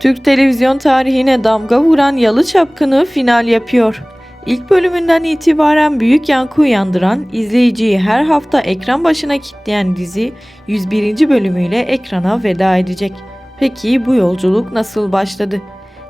Türk televizyon tarihine damga vuran Yalı Çapkını final yapıyor. İlk bölümünden itibaren büyük yankı uyandıran, izleyiciyi her hafta ekran başına kitleyen dizi 101. bölümüyle ekrana veda edecek. Peki bu yolculuk nasıl başladı?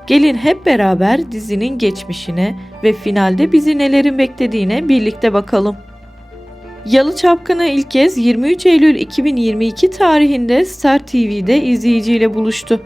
Gelin hep beraber dizinin geçmişine ve finalde bizi nelerin beklediğine birlikte bakalım. Yalı Çapkını ilk kez 23 Eylül 2022 tarihinde Star TV'de izleyiciyle buluştu.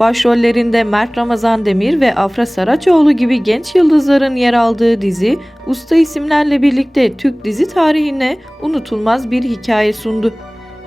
Başrollerinde Mert Ramazan Demir ve Afra Saraçoğlu gibi genç yıldızların yer aldığı dizi, usta isimlerle birlikte Türk dizi tarihine unutulmaz bir hikaye sundu.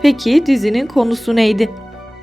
Peki dizinin konusu neydi?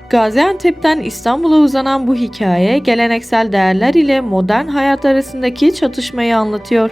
Gaziantep'ten İstanbul'a uzanan bu hikaye geleneksel değerler ile modern hayat arasındaki çatışmayı anlatıyor.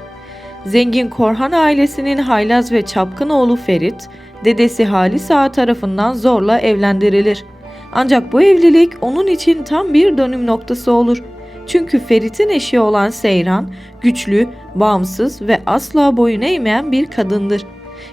Zengin Korhan ailesinin haylaz ve çapkın oğlu Ferit, dedesi Halis Ağa tarafından zorla evlendirilir. Ancak bu evlilik onun için tam bir dönüm noktası olur. Çünkü Ferit'in eşi olan Seyran, güçlü, bağımsız ve asla boyun eğmeyen bir kadındır.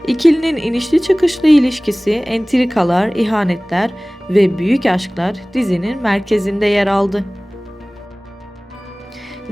İkilinin inişli çıkışlı ilişkisi, entrikalar, ihanetler ve büyük aşklar dizinin merkezinde yer aldı.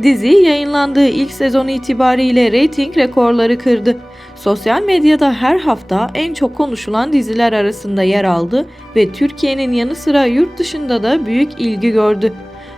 Dizi yayınlandığı ilk sezon itibariyle reyting rekorları kırdı. Sosyal medyada her hafta en çok konuşulan diziler arasında yer aldı ve Türkiye'nin yanı sıra yurt dışında da büyük ilgi gördü.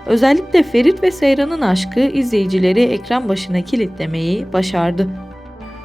Özellikle Ferit ve Seyran'ın aşkı izleyicileri ekran başına kilitlemeyi başardı.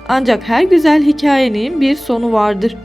Ancak her güzel hikayenin bir sonu vardır.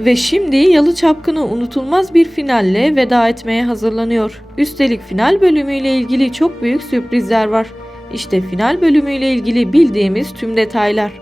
Ve şimdi Yalı Çapkını unutulmaz bir finalle veda etmeye hazırlanıyor. Üstelik final bölümüyle ilgili çok büyük sürprizler var. İşte final bölümüyle ilgili bildiğimiz tüm detaylar.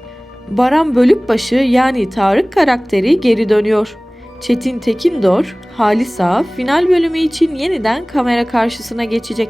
Baran Bölükbaşı yani Tarık karakteri geri dönüyor. Çetin Tekindor, Halis Ağa final bölümü için yeniden kamera karşısına geçecek.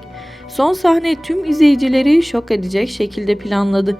Son sahne tüm izleyicileri şok edecek şekilde planladı.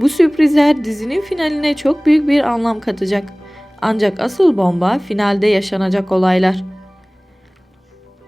Bu sürprizler dizinin finaline çok büyük bir anlam katacak. Ancak asıl bomba finalde yaşanacak olaylar.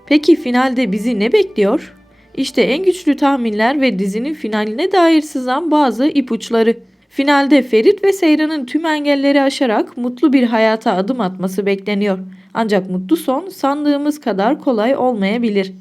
Peki finalde bizi ne bekliyor? İşte en güçlü tahminler ve dizinin finaline dair sızan bazı ipuçları. Finalde Ferit ve Seyran'ın tüm engelleri aşarak mutlu bir hayata adım atması bekleniyor. Ancak mutlu son sandığımız kadar kolay olmayabilir.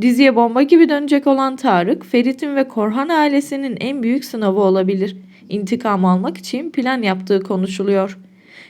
Diziye bomba gibi dönecek olan Tarık, Ferit'in ve Korhan ailesinin en büyük sınavı olabilir. İntikam almak için plan yaptığı konuşuluyor.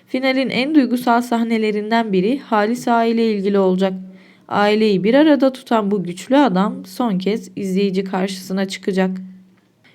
Finalin en duygusal sahnelerinden biri Halis Ağa ile ilgili olacak. Aileyi bir arada tutan bu güçlü adam son kez izleyici karşısına çıkacak.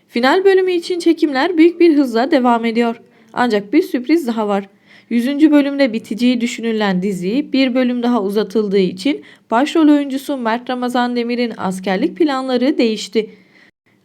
Final bölümü için çekimler büyük bir hızla devam ediyor. Ancak bir sürpriz daha var. 100. bölümde biteceği düşünülen dizi bir bölüm daha uzatıldığı için başrol oyuncusu Mert Ramazan Demir'in askerlik planları değişti.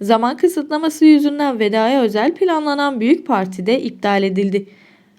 Zaman kısıtlaması yüzünden vedaya özel planlanan büyük partide iptal edildi.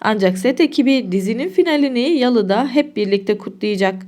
Ancak set ekibi dizinin finalini Yalı'da hep birlikte kutlayacak.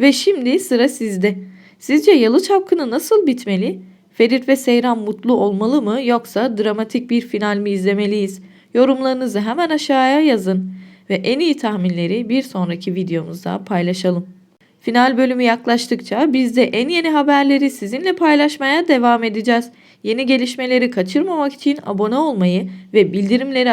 Ve şimdi sıra sizde. Sizce Yalı Çapkını nasıl bitmeli? Ferit ve Seyran mutlu olmalı mı yoksa dramatik bir final mi izlemeliyiz? Yorumlarınızı hemen aşağıya yazın ve en iyi tahminleri bir sonraki videomuzda paylaşalım. Final bölümü yaklaştıkça biz de en yeni haberleri sizinle paylaşmaya devam edeceğiz. Yeni gelişmeleri kaçırmamak için abone olmayı ve bildirimleri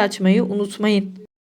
açmayı unutmayın.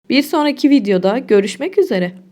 Bir sonraki videoda görüşmek üzere.